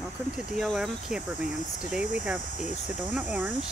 Welcome to DLM Campervans. Today we have a Sedona Orange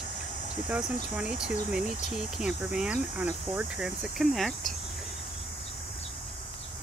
2022 Mini T camper van on a Ford Transit Connect.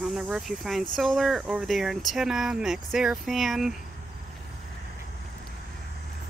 On the roof you find solar, over the antenna, MaxxAir fan.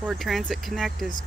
Ford Transit Connect is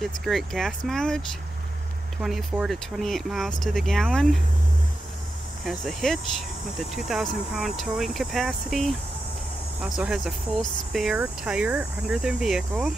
gets great gas mileage, 24 to 28 miles to the gallon. Has a hitch with a 2,000 pound towing capacity. Also has a full spare tire under the vehicle.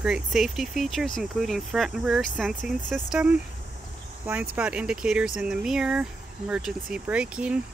Great safety features including front and rear sensing system, blind spot indicators in the mirror, emergency braking.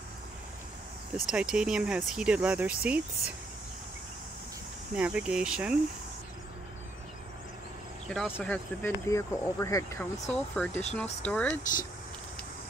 This titanium has heated leather seats, navigation. It also has the mid-vehicle overhead console for additional storage.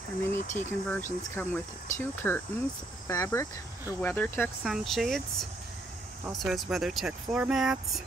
Our Mini T conversions come with two curtains, fabric or WeatherTech sunshades. Also has WeatherTech floor mats.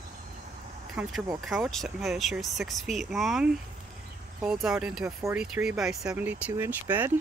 Comfortable couch that measures 6 feet long. Folds out into a 43 by 72 inch bed.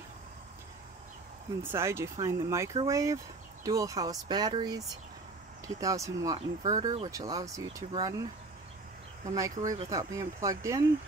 Inside you find the microwave, dual house batteries, 2000 watt inverter which allows you to run the microwave without being plugged in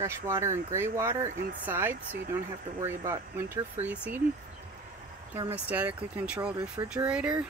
fresh water and gray water inside so you don't have to worry about winter freezing. Thermostatically controlled refrigerator.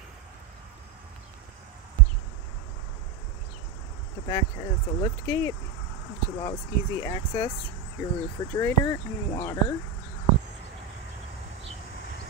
The back has a lift gate which allows easy access to your refrigerator and water.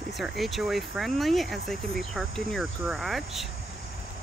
These are HOA friendly as they can be parked in your garage.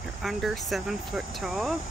They're under seven foot tall.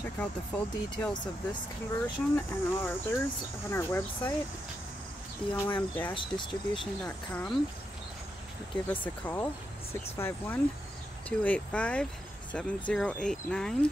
Check out the full details of this conversion and all others on our website, dlm-distribution.com. Or give us a call, 651-285-7089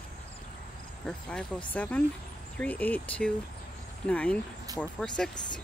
or 507-382-9446.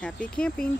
Happy camping!